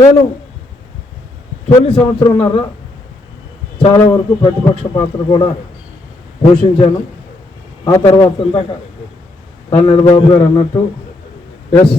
నేను తొలి సంవత్సరంన్నర చాలా వరకు ప్రతిపక్ష పాత్ర కూడా పోషించాను. ఆ తర్వాత ఇందాక రాన్నెల బాబు గారు అన్నట్టు ఎస్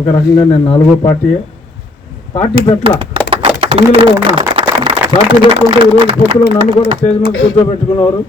ఒక రకంగా నేను నాలుగో పార్టీయే. పార్టీ పట్ల సింగిల్గా ఉన్నా పార్టీ పెట్టుకుంటే ఈరోజు పొత్తులో నన్ను కూడా స్టేజ్ మీద కూర్చోబెట్టుకునేవారు.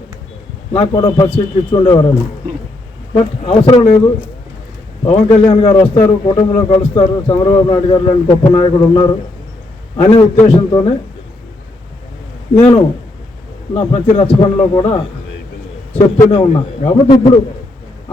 నాకు కూడా పది సీట్లు ఇచ్చి ఉండేవారు బట్ అవసరం లేదు. పవన్ కళ్యాణ్ గారు వస్తారు కుటుంబంలో కలుస్తారు చంద్రబాబు నాయుడు గారు లాంటి గొప్ప నాయకుడు ఉన్నారు అనే ఉద్దేశంతోనే నేను నా ప్రతి రచ్చబండలో కూడా చెప్తూనే ఉన్నా. కాబట్టి ఇప్పుడు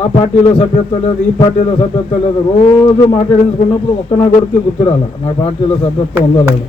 ఆ పార్టీలో సభ్యత్వం లేదు ఈ పార్టీలో సభ్యత్వం లేదు. రోజు మాట్లాడించుకున్నప్పుడు ఒక్క నా కొడుకు గుర్తురాల నా పార్టీలో సభ్యత్వం ఉందో లేదు?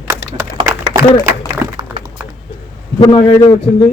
సరే. ఇప్పుడు నాకు ఐడియా వచ్చింది.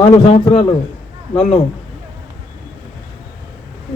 నాలుగు సంవత్సరాలు నన్ను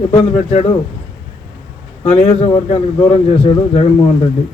ఇబ్బంది పెట్టాడు. నా నియోజకవర్గానికి దూరం చేశాడు జగన్మోహన్ రెడ్డి.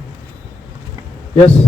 ఎస్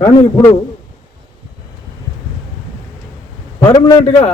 కానీ ఇప్పుడు పర్మనెంట్గా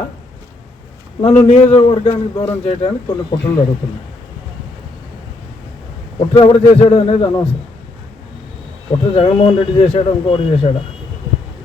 నన్ను నియోజకవర్గానికి దూరం చేయడానికి కొన్ని కుట్రలు జరుగుతున్నాయి. కుట్ర ఎవరు చేశాడు అనేది అనవసరం. కుట్ర జగన్మోహన్ రెడ్డి చేశాడు ఇంకొకటి చేశాడా?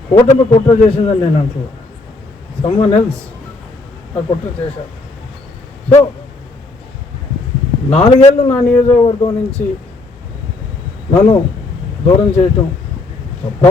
కూటమి కుట్ర చేసిందని నేను అంటున్నా. సమ్మన్ ఎల్స్ ఆ కుట్ర చేశాడు. సో నాలుగేళ్ళు నా నియోజకవర్గం నుంచి నన్ను దూరం చేయటం తప్ప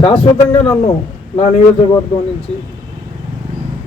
శాశ్వతంగా నన్ను నా నియోజకవర్గం నుంచి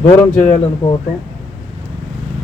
దూరం చేయాలనుకోవటం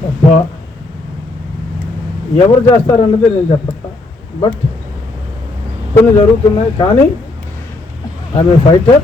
తప్ప ఎవరు చేస్తారన్నది నేను చెప్పట బట్ కొన్ని జరుగుతున్నాయి కానీ ఆమె ఫైటర్.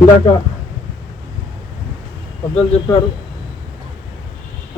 ఇందాక పెద్దలు చెప్పారు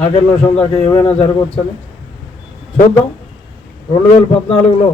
ఆఖరి నిమిషం దాకా ఏమైనా జరగవచ్చని? చూద్దాం. రెండు వేల పద్నాలుగులో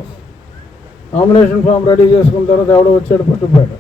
నామినేషన్ ఫామ్ రెడీ చేసుకున్న తర్వాత ఎవడో వచ్చాడు పట్టుకుపోయాడు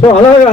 సో అలాగా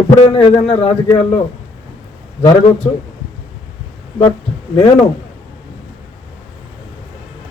ఎప్పుడైనా ఏదైనా రాజకీయాల్లో జరగవచ్చు. బట్ నేను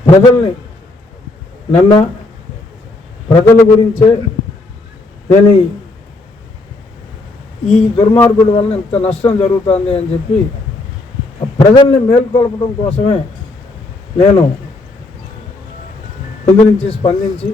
ప్రజల్ని నిన్న ప్రజల గురించే నేను ఈ దుర్మార్గుల వలన ఇంత నష్టం జరుగుతుంది అని చెప్పి ప్రజల్ని మేల్కొల్పడం కోసమే నేను ముందు నుంచి స్పందించి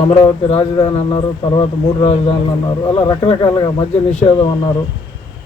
అమరావతి రాజధాని అన్నారు తర్వాత మూడు రాజధానులు అన్నారు అలా రకరకాలుగా మద్య నిషేధం అన్నారు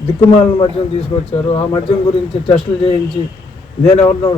దిక్కుమాలిన మద్యం తీసుకొచ్చారు. ఆ మద్యం గురించి టెస్టులు చేయించి నేను ఎవరినో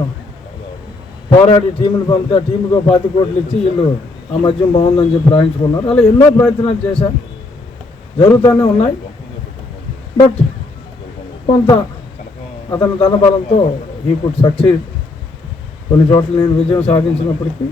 పోరాడి టీములు పంపితే ఆ టీముకు పాతి కోట్లు ఇచ్చి వీళ్ళు ఆ మద్యం బాగుందని చెప్పి రాయించుకున్నారు. అలా ఎన్నో ప్రయత్నాలు చేశాను జరుగుతూనే ఉన్నాయి. బట్ కొంత అతని ధనబలంతో ఈ కుడ్ సక్సీడ్. కొన్ని చోట్ల నేను విజయం సాధించినప్పటికీ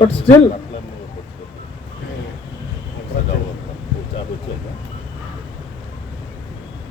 బట్ స్టిల్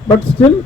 బట్ స్టిల్